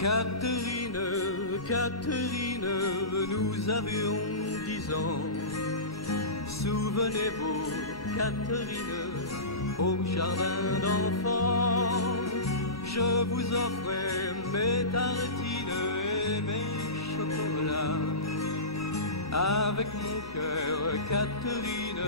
Catherine, Catherine, nous avions dix ans. Souvenez-vous, Catherine, au jardin d'enfants, je vous offrais mes tartines et mes chocolats. Avec mon cœur, Catherine,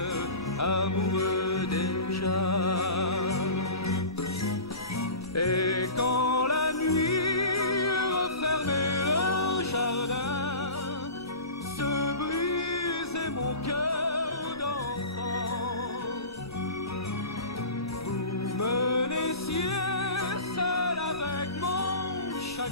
amoureux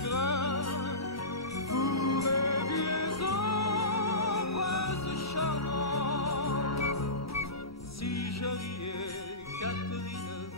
chagrin. Vous rêviez au prince charmant. Si je riais, Catherine,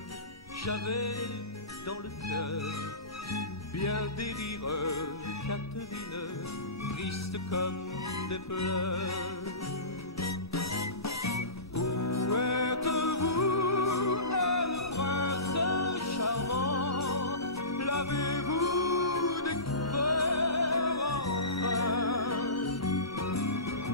j'avais dans le cœur bien des rires, Catherine, triste comme des pleurs.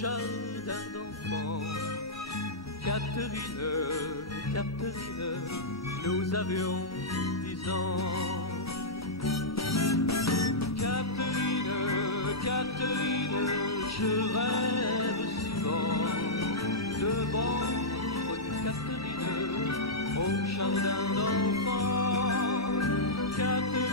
Jardin d'enfants. Catherine, Catherine, nous avions dix ans.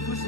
Vous.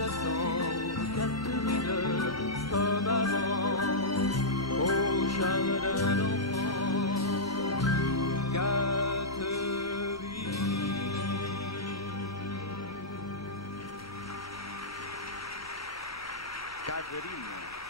Catherine,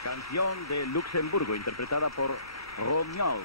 canción de Luxemburgo, interpretada por Romuald.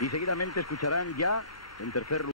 Y seguidamente escucharán ya, en tercer lugar,